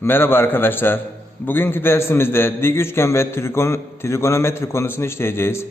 Merhaba arkadaşlar. Bugünkü dersimizde dik üçgen ve trigon- trigonometri konusunu işleyeceğiz.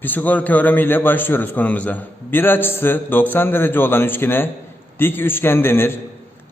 Pisagor teoremi ile başlıyoruz konumuza. Bir açısı 90 derece olan üçgene dik üçgen denir.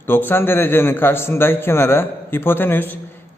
90 derecenin karşısındaki kenara hipotenüs,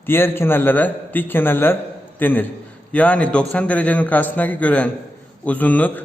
diğer kenarlara dik kenarlar denir. Yani 90 derecenin karşısındaki gören uzunluk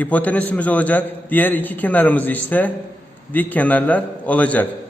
hipotenüsümüz olacak. Diğer iki kenarımız ise dik kenarlar olacak.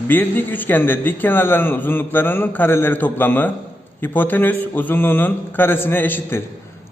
Bir dik üçgende dik kenarların uzunluklarının kareleri toplamı hipotenüs uzunluğunun karesine eşittir.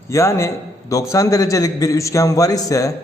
Yani 90 derecelik bir üçgen var ise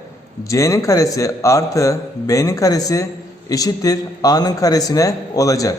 C'nin karesi artı B'nin karesi eşittir A'nın karesine olacak.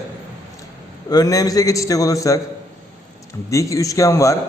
Örneğimize geçecek olursak dik üçgen var.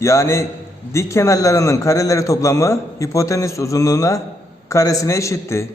Yani dik kenarlarının kareleri toplamı hipotenüs uzunluğuna karesine eşitti.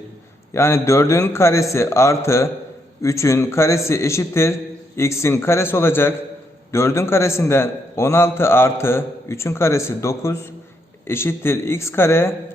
Yani 4'ün karesi artı 3'ün karesi eşittir. x'in karesi olacak. 4'ün karesinden 16 artı 3'ün karesi 9 eşittir x kare.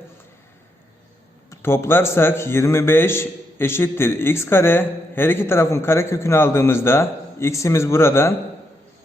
Toplarsak 25 eşittir x kare. Her iki tarafın kare kökünü aldığımızda x'imiz buradan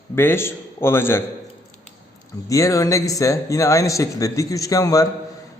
5 olacak. Diğer örnek ise yine aynı şekilde dik üçgen var.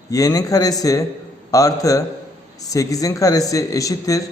y'nin karesi artı 8'in karesi eşittir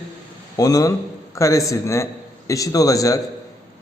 10'un karesine eşit olacak.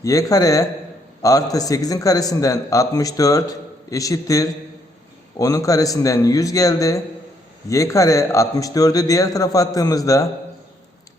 y kare artı 8'in karesinden 64 eşittir 10'un karesinden 100 geldi. y kare 64'ü diğer tarafa attığımızda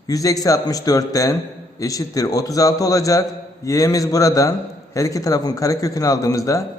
100 eksi 64'ten eşittir 36 olacak. y'miz buradan her iki tarafın karekökünü aldığımızda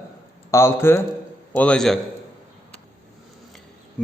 6 olacak.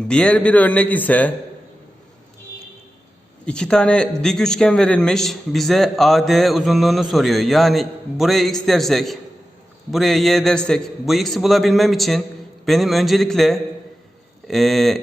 Diğer bir örnek ise iki tane dik üçgen verilmiş. Bize AD uzunluğunu soruyor. Yani buraya x dersek, buraya y dersek bu x'i bulabilmem için benim öncelikle e,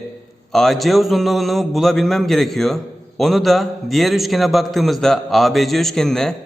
AC uzunluğunu bulabilmem gerekiyor. Onu da diğer üçgene baktığımızda ABC üçgenine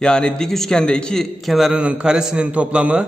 yani dik üçgende iki kenarının karesinin toplamı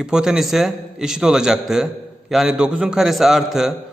hipotenüse eşit olacaktı. Yani 9'un karesi artı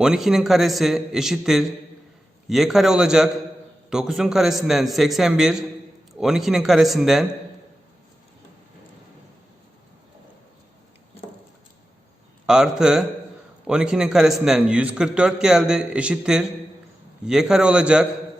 12'nin karesi eşittir y kare olacak. 9'un karesinden 81, 12'nin karesinden artı 12'nin karesinden 144 geldi eşittir. y kare olacak.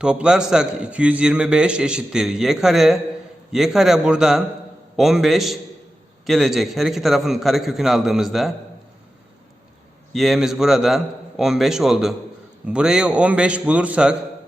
Toplarsak 225 eşittir y kare. y kare buradan 15 gelecek. Her iki tarafın karekökünü aldığımızda y'miz buradan 15 oldu. Burayı 15 bulursak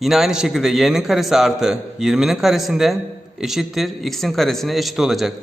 yine aynı şekilde y'nin karesi artı 20'nin karesinden eşittir x'in karesine eşit olacak.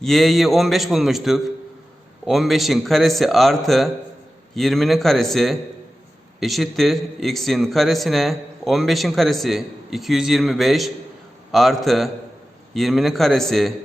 y'yi 15 bulmuştuk. 15'in karesi artı 20'nin karesi eşittir x'in karesine 15'in karesi 225 artı 20'nin karesi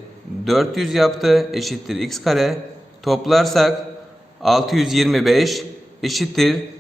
400 yaptı eşittir x kare toplarsak 625 eşittir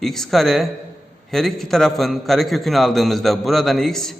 x kare her iki tarafın karekökünü aldığımızda buradan x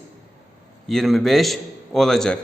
25 olacak.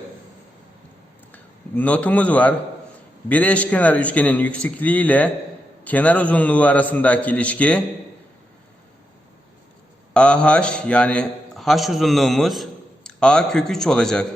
Notumuz var. Bir eşkenar üçgenin yüksekliği ile kenar uzunluğu arasındaki ilişki AH yani H uzunluğumuz A kök 3 olacak.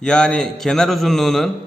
Yani kenar uzunluğunun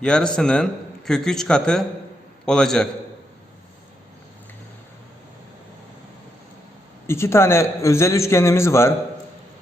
yarısının kök 3 katı olacak. İki tane özel üçgenimiz var.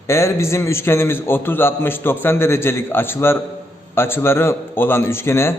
Eğer bizim üçgenimiz 30, 60, 90 derecelik açılar açıları olan üçgene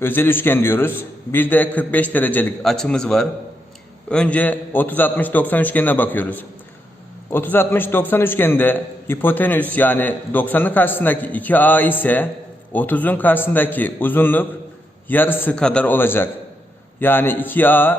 özel üçgen diyoruz. Bir de 45 derecelik açımız var. Önce 30, 60, 90 üçgenine bakıyoruz. 30, 60, 90 üçgeninde hipotenüs yani 90'ın karşısındaki 2A ise 30'un karşısındaki uzunluk yarısı kadar olacak. Yani 2A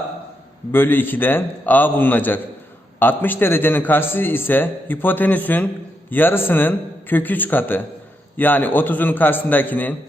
bölü 2'den A bulunacak. 60 derecenin karşısı ise hipotenüsün yarısının kök 3 katı. Yani 30'un karşısındakinin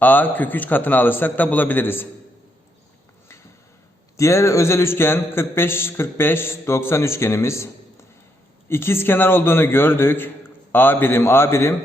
A kök 3 katını alırsak da bulabiliriz. Diğer özel üçgen 45 45 90 üçgenimiz. İkiz kenar olduğunu gördük. A birim A birim.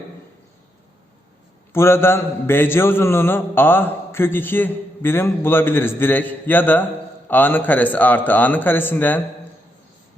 Buradan BC uzunluğunu A kök 2 birim bulabiliriz direkt. Ya da A'nın karesi artı A'nın karesinden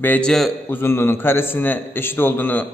BC uzunluğunun karesine eşit olduğunu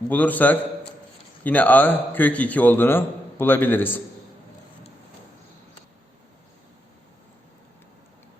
bulursak yine A kök 2 olduğunu bulabiliriz.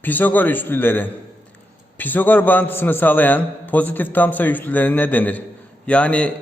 Pisagor üçlüleri. Pisagor bağıntısını sağlayan pozitif tam sayı üçlüleri ne denir? Yani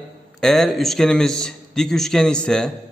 eğer üçgenimiz dik üçgen ise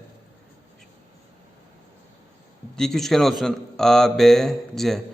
dik üçgen olsun A, B, C.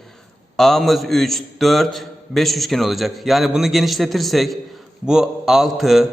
A'mız 3, 4, 5 üçgen olacak. Yani bunu genişletirsek bu 6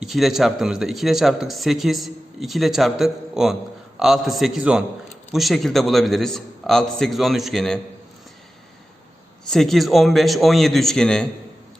2 ile çarptığımızda 2 ile çarptık 8, 2 ile çarptık 10. 6, 8, 10. Bu şekilde bulabiliriz. 6, 8, 10 üçgeni. 8, 15, 17 üçgeni,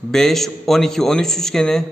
5, 12, 13 üçgeni,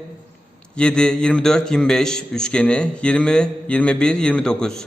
7, 24, 25 üçgeni, 20, 21, 29.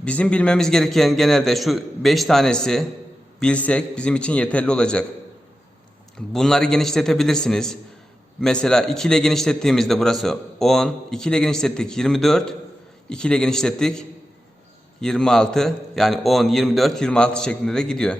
Bizim bilmemiz gereken genelde şu 5 tanesi bilsek bizim için yeterli olacak. Bunları genişletebilirsiniz. Mesela 2 ile genişlettiğimizde burası 10, 2 ile genişlettik 24, 2 ile genişlettik 26 yani 10, 24, 26 şeklinde de gidiyor.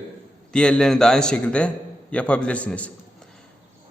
Diğerlerini de aynı şekilde yapabilirsiniz.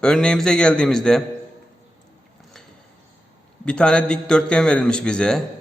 Örneğimize geldiğimizde bir tane dikdörtgen verilmiş bize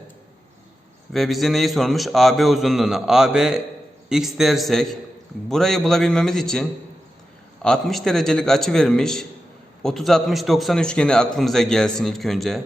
ve bize neyi sormuş? AB uzunluğunu. AB x dersek burayı bulabilmemiz için 60 derecelik açı vermiş. 30 60 90 üçgeni aklımıza gelsin ilk önce.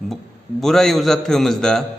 Bu, burayı uzattığımızda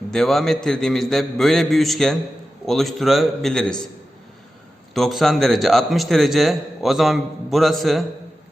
devam ettirdiğimizde böyle bir üçgen oluşturabiliriz. 90 derece, 60 derece o zaman burası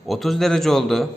30 derece oldu.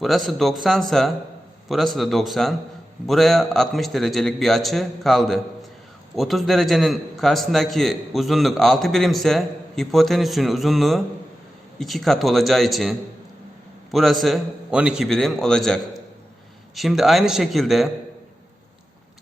Burası 90 sa burası da 90. Buraya 60 derecelik bir açı kaldı. 30 derecenin karşısındaki uzunluk 6 birimse hipotenüsün uzunluğu 2 kat olacağı için burası 12 birim olacak. Şimdi aynı şekilde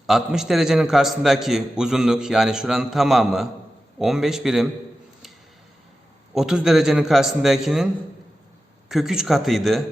60 derecenin karşısındaki uzunluk yani şuranın tamamı 15 birim. 30 derecenin karşısındakinin kök 3 katıydı.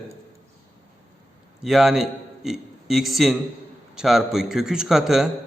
Yani x'in çarpı kök 3 katı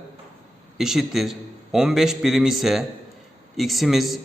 eşittir 15 birim ise x'imiz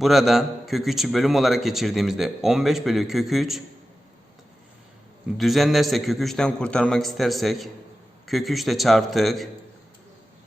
buradan kök 3'ü bölüm olarak geçirdiğimizde 15 bölü kök 3 düzenlerse kök 3'ten kurtarmak istersek kök 3 ile çarptık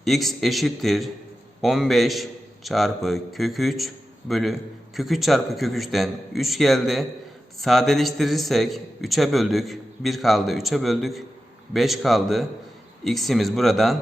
x eşittir 15 çarpı kök 3 bölü kök 3 çarpı kök 3'ten 3 geldi. Sadeleştirirsek 3'e böldük. 1 kaldı. 3'e böldük. 5 kaldı. X'imiz buradan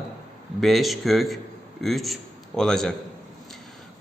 5 kök 3 olacak.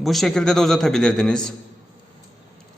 Bu şekilde de uzatabilirdiniz.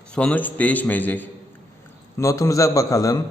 Sonuç değişmeyecek. Notumuza bakalım.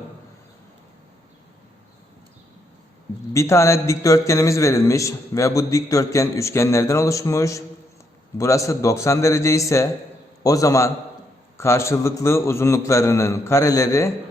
Bir tane dikdörtgenimiz verilmiş ve bu dikdörtgen üçgenlerden oluşmuş. Burası 90 derece ise o zaman karşılıklı uzunluklarının kareleri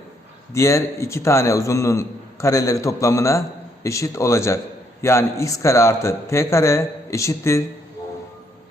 diğer iki tane uzunluğun kareleri toplamına eşit olacak. Yani x kare artı t kare eşittir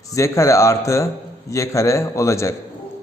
z kare artı y kare olacak.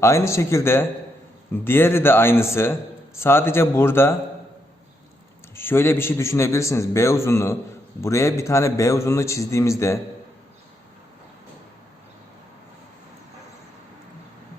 Aynı şekilde diğeri de aynısı. Sadece burada şöyle bir şey düşünebilirsiniz. B uzunluğu buraya bir tane B uzunluğu çizdiğimizde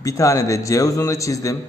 bir tane de C uzunluğu çizdim.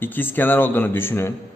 İkizkenar olduğunu düşünün.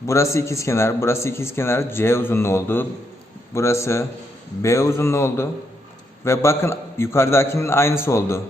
Burası ikizkenar, burası ikizkenar C uzunluğu oldu. Burası B uzunluğu oldu. Ve bakın yukarıdakinin aynısı oldu.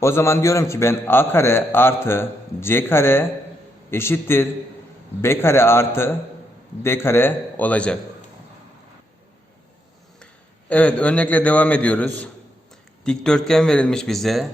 O zaman diyorum ki ben A kare artı C kare eşittir B kare artı D kare olacak. Evet örnekle devam ediyoruz. Dikdörtgen verilmiş bize.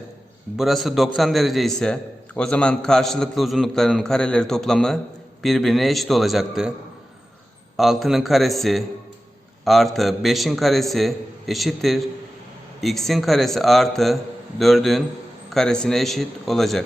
Burası 90 derece ise o zaman karşılıklı uzunlukların kareleri toplamı birbirine eşit olacaktı. 6'nın karesi artı 5'in karesi eşittir. x'in karesi artı 4'ün karesine eşit olacak.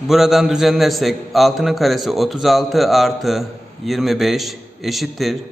Buradan düzenlersek 6'nın karesi 36 artı 25 eşittir.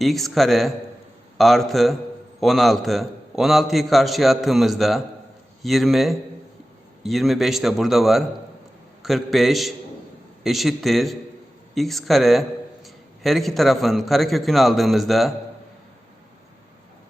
x kare artı 16. 16'yı karşıya attığımızda 20 25 de burada var. 45 eşittir. x kare her iki tarafın karekökünü aldığımızda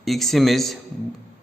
x'imiz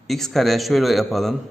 x kare şöyle yapalım.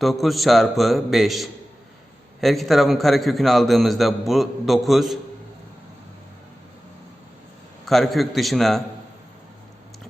9 çarpı 5. Her iki tarafın karekökünü aldığımızda bu 9 karekök dışına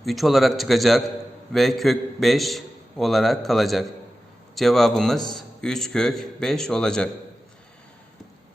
3 olarak çıkacak ve kök 5 olarak kalacak. Cevabımız 3 kök 5 olacak.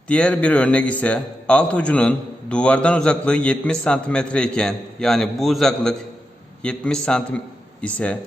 Diğer bir örnek ise alt ucunun duvardan uzaklığı 70 cm iken yani bu uzaklık 70 santim ise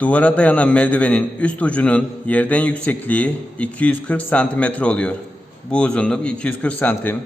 duvara dayanan merdivenin üst ucunun yerden yüksekliği 240 cm oluyor. Bu uzunluk 240 santim.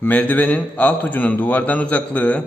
Merdivenin alt ucunun duvardan uzaklığı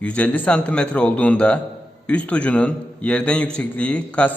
150 cm olduğunda üst ucunun yerden yüksekliği kaç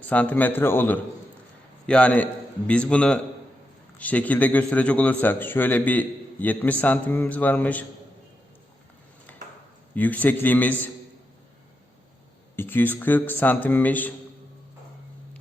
santimetre olur? Yani biz bunu şekilde gösterecek olursak şöyle bir 70 santimimiz varmış. Yüksekliğimiz 240 santimmiş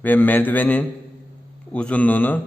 ve merdivenin uzunluğunu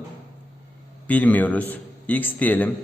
bilmiyoruz. X diyelim.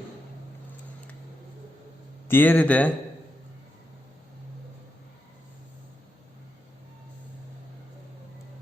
Diğeri de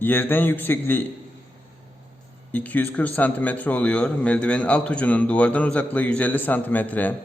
yerden yüksekliği 240 santimetre oluyor. Merdivenin alt ucunun duvardan uzaklığı 150 santimetre.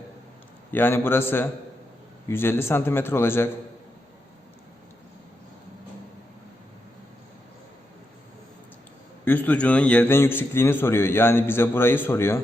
Yani burası 150 santimetre olacak. Üst ucunun yerden yüksekliğini soruyor. Yani bize burayı soruyor.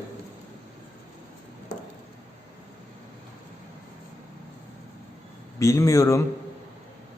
Bilmiyorum.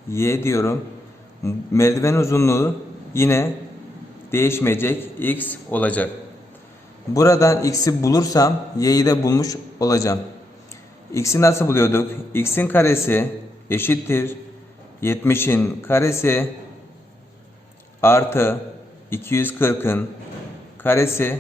Y diyorum. Merdiven uzunluğu yine değişmeyecek. X olacak. Buradan x'i bulursam y'yi de bulmuş olacağım. X'i nasıl buluyorduk? X'in karesi eşittir 70'in karesi artı 240'ın karesi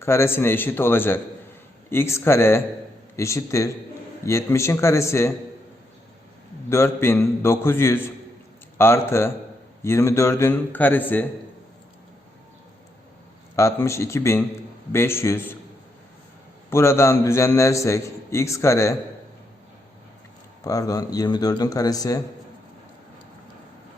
karesine eşit olacak. X kare eşittir 70'in karesi 4900 artı 24'ün karesi 62500 buradan düzenlersek x kare pardon 24'ün karesi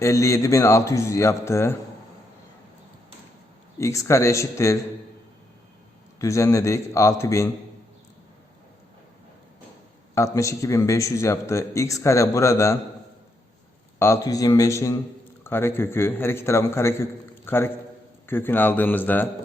...57.600 yaptı. x kare eşittir. Düzenledik. 6000 62.500 yaptı. X kare buradan 625'in kare kökü her iki tarafın kare kök kare kökünü aldığımızda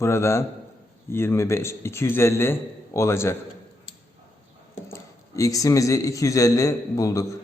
buradan 25 250 olacak. X'imizi 250 bulduk.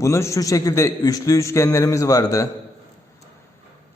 Bunu şu şekilde üçlü üçgenlerimiz vardı.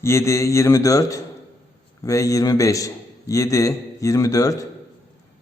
7, 24 ve 25. 7, 24,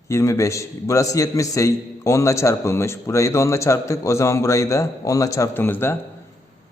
25. Burası 70 ise 10 ile çarpılmış. Burayı da 10 ile çarptık. O zaman burayı da 10 ile çarptığımızda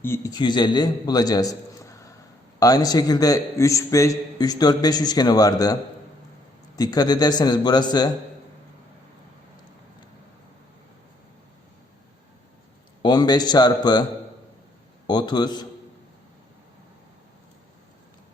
250 bulacağız. Aynı şekilde 3, 5, 3, 4, 5 üçgeni vardı. Dikkat ederseniz burası 15 çarpı 30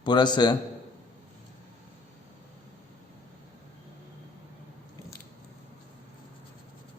Burası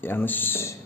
yanlış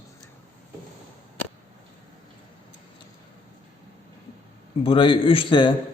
Burayı 3 ile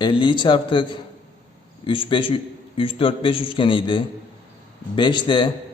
50'yi çarptık. 3 5 3 4 5 üçgeniydi. 5 ile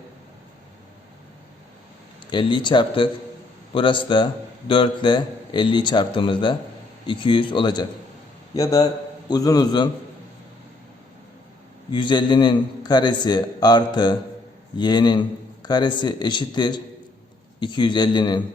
50'yi çarptık. Burası da 4 ile 50'yi çarptığımızda 200 olacak. Ya da uzun uzun 150'nin karesi artı y'nin karesi eşittir 250'nin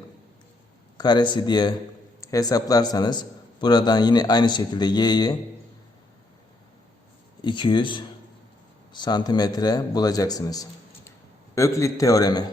karesi diye hesaplarsanız buradan yine aynı şekilde y'yi 200 santimetre bulacaksınız. Öklit teoremi.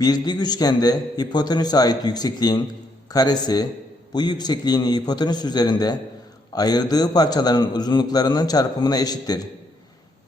Bir dik üçgende hipotenüse ait yüksekliğin karesi bu yüksekliğin hipotenüs üzerinde ayırdığı parçaların uzunluklarının çarpımına eşittir.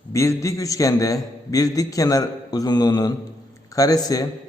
Bir dik üçgende bir dik kenar uzunluğunun karesi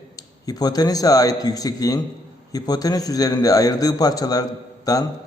hipotenüse ait yüksekliğin hipotenüs üzerinde ayırdığı parçalardan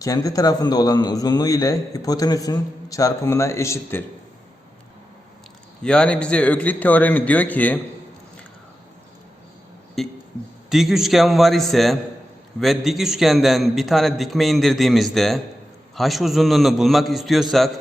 kendi tarafında olanın uzunluğu ile hipotenüsün çarpımına eşittir. Yani bize Öklit teoremi diyor ki dik üçgen var ise ve dik üçgenden bir tane dikme indirdiğimizde h uzunluğunu bulmak istiyorsak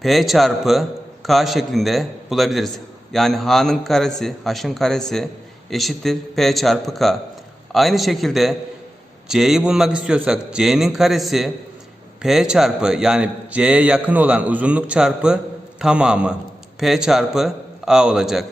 p çarpı k şeklinde bulabiliriz. Yani h'nın karesi, h'ın karesi eşittir p çarpı k. Aynı şekilde c'yi bulmak istiyorsak c'nin karesi p çarpı yani c'ye yakın olan uzunluk çarpı tamamı p çarpı a olacak.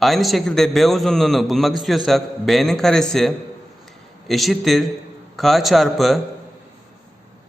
Aynı şekilde b uzunluğunu bulmak istiyorsak b'nin karesi eşittir k çarpı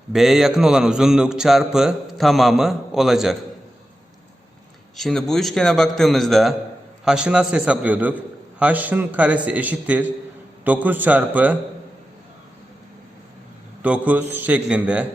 b'ye yakın olan uzunluk çarpı tamamı olacak. Şimdi bu üçgene baktığımızda h'ı nasıl hesaplıyorduk? h'ın karesi eşittir 9 çarpı 9 şeklinde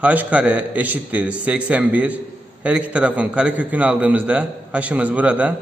h kare eşittir 81 her iki tarafın karekökünü aldığımızda h'ımız burada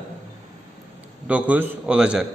9 olacak.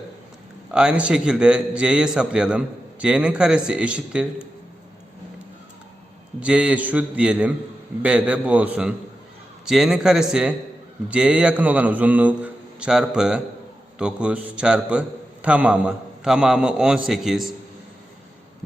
Aynı şekilde c'yi hesaplayalım. c'nin karesi eşittir. c'ye şu diyelim. b de bu olsun. c'nin karesi c'ye yakın olan uzunluk çarpı 9 çarpı tamamı. Tamamı 18.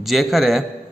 c kare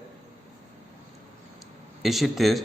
eşittir.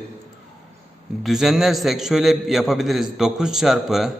Düzenlersek şöyle yapabiliriz. 9 çarpı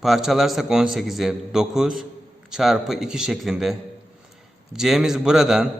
parçalarsak 18'e 9 çarpı 2 şeklinde. C'miz buradan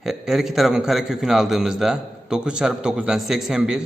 he- her iki tarafın karekökünü aldığımızda 9 çarpı 9'dan 81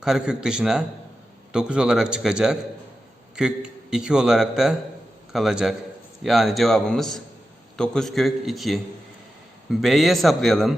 karekök dışına 9 olarak çıkacak. Kök 2 olarak da kalacak. Yani cevabımız 9 kök 2. B'yi hesaplayalım.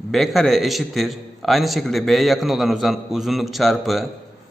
B kare eşittir. Aynı şekilde B'ye yakın olan uzan, uzunluk çarpı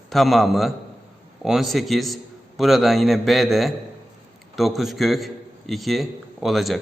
tamamı 18. Buradan yine B de 9 kök 2 olacak.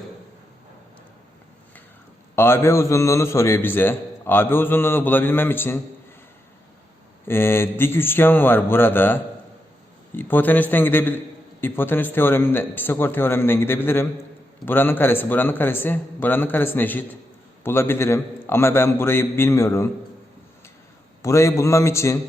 AB uzunluğunu soruyor bize. AB uzunluğunu bulabilmem için eee, dik üçgen var burada. Hipotenüsten gidebil hipotenüs teoreminden, Pisagor teoreminden gidebilirim. Buranın karesi, buranın karesi, buranın karesine eşit bulabilirim. Ama ben burayı bilmiyorum. Burayı bulmam için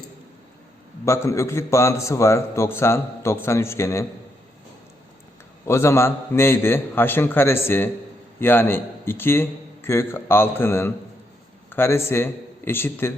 bakın öklit bağıntısı var. 90, 90 üçgeni. O zaman neydi? H'ın karesi yani 2 kök 6'nın karesi eşittir.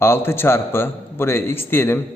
6 çarpı buraya x diyelim.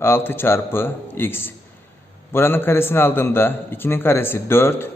6 çarpı x. Buranın karesini aldığımda 2'nin karesi 4.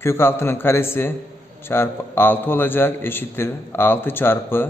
Kök 6'nın karesi çarpı 6 olacak eşittir 6 çarpı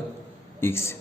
x.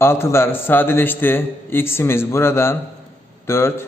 6'lar sadeleşti. X'imiz buradan 4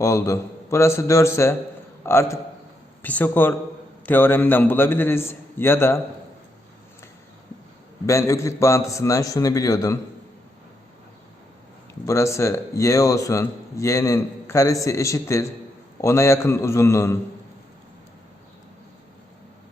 oldu. Burası 4 ise artık Pisagor teoreminden bulabiliriz ya da ben Öklit bağıntısından şunu biliyordum. Burası y olsun. y'nin karesi eşittir. Ona yakın uzunluğun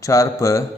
çarpı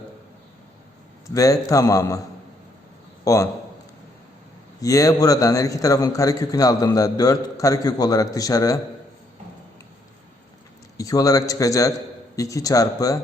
ve tamamı 10. Y buradan her iki tarafın karekökünü aldığımda 4 karekök olarak dışarı 2 olarak çıkacak. 2 çarpı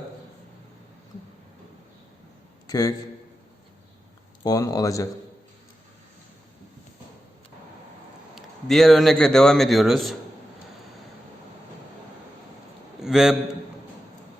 kök 10 olacak. Diğer örnekle devam ediyoruz. Ve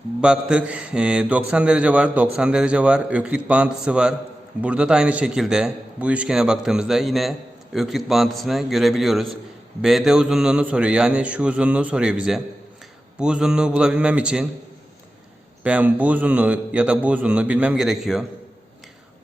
baktık e, 90 derece var, 90 derece var, öklit bağıntısı var. Burada da aynı şekilde bu üçgene baktığımızda yine öklit bağıntısını görebiliyoruz. BD uzunluğunu soruyor. Yani şu uzunluğu soruyor bize. Bu uzunluğu bulabilmem için ben bu uzunluğu ya da bu uzunluğu bilmem gerekiyor.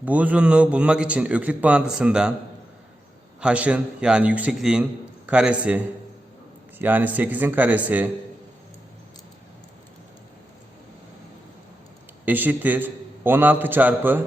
Bu uzunluğu bulmak için öklit bağıntısından h'ın yani yüksekliğin karesi yani 8'in karesi eşittir 16 çarpı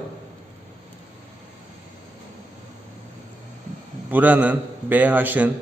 buranın BH'ın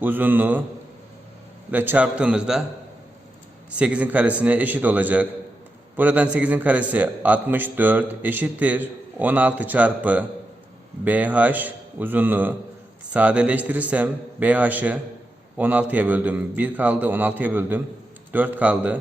uzunluğu ile çarptığımızda 8'in karesine eşit olacak. Buradan 8'in karesi 64 eşittir 16 çarpı BH uzunluğu sadeleştirirsem BH'ı 16'ya böldüm. 1 kaldı 16'ya böldüm. 4 kaldı.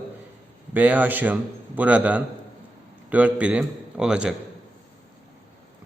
BH'ım buradan 4 birim olacak.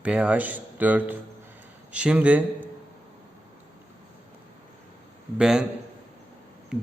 BH 4. Şimdi ben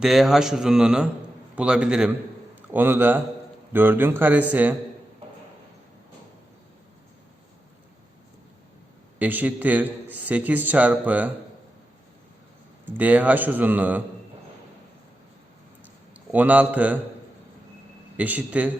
DH uzunluğunu bulabilirim. Onu da 4'ün karesi eşittir 8 çarpı DH uzunluğu 16 eşittir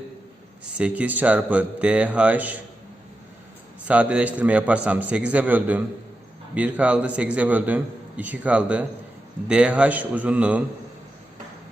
8 çarpı DH sadeleştirme yaparsam 8'e böldüm 1 kaldı 8'e böldüm 2 kaldı DH uzunluğum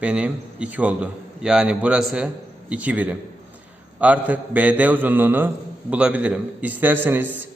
benim 2 oldu. Yani burası 2 birim. Artık BD uzunluğunu bulabilirim. İsterseniz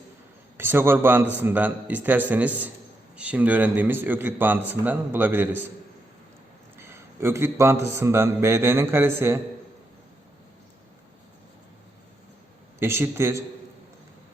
Pisagor bağıntısından, isterseniz şimdi öğrendiğimiz Öklit bağıntısından bulabiliriz. Öklit bağıntısından BD'nin karesi eşittir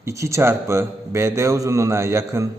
2 çarpı BD uzunluğuna yakın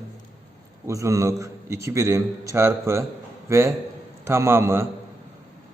uzunluk 2 birim çarpı ve tamamı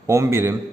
10 birim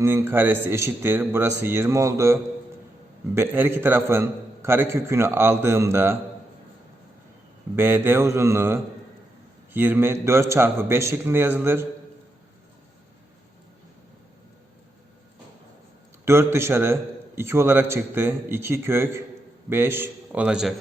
BD'nin karesi eşittir. Burası 20 oldu. Her iki tarafın karekökünü aldığımda BD uzunluğu 24 çarpı 5 şeklinde yazılır. 4 dışarı 2 olarak çıktı. 2 kök 5 olacak.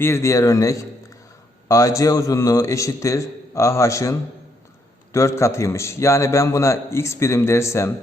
Bir diğer örnek. AC uzunluğu eşittir AH'ın 4 katıymış. Yani ben buna x birim dersem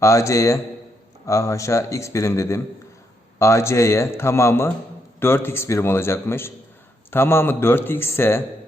AC'ye AH'a x birim dedim. AC'ye tamamı 4x birim olacakmış. Tamamı 4x ise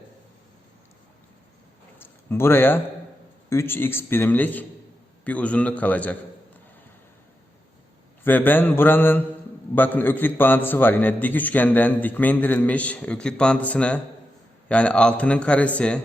buraya 3x birimlik bir uzunluk kalacak. Ve ben buranın bakın öklit bağıntısı var yine dik üçgenden dikme indirilmiş öklit bağıntısını yani 6'nın karesi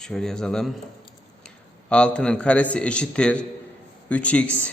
şöyle yazalım 6'nın karesi eşittir 3x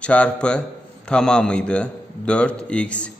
çarpı tamamıydı 4x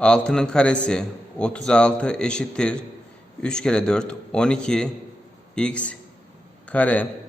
6'nın karesi 36 eşittir 3 kere 4 12 x kare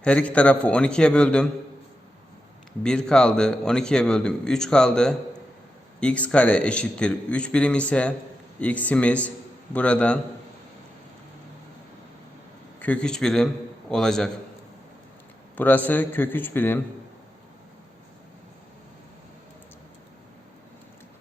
Her iki tarafı 12'ye böldüm. 1 kaldı. 12'ye böldüm. 3 kaldı. x kare eşittir 3 birim ise x'imiz buradan kök 3 birim olacak. Burası kök 3 birim.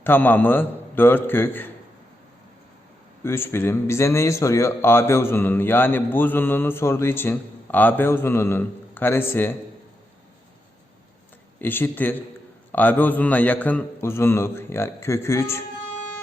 Tamamı 4 kök 3 birim. Bize neyi soruyor? AB uzunluğunu. Yani bu uzunluğunu sorduğu için AB uzunluğunun karesi eşittir. AB uzunluğuna yakın uzunluk yani kök 3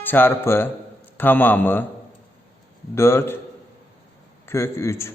çarpı tamamı 4 kök 3.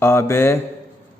AB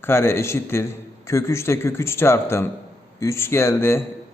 kare eşittir. Kök 3 ile kök 3 çarptım. 3 geldi.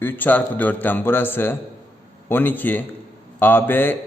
3 çarpı 4'ten burası 12. AB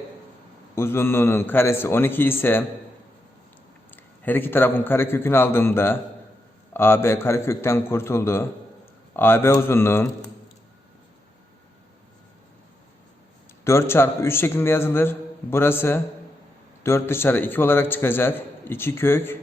uzunluğunun karesi 12 ise her iki tarafın karekökünü aldığımda AB karekökten kurtuldu. AB uzunluğum 4 çarpı 3 şeklinde yazılır. Burası 4 dışarı 2 olarak çıkacak. 2 kök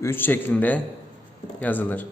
3 şeklinde yazılır.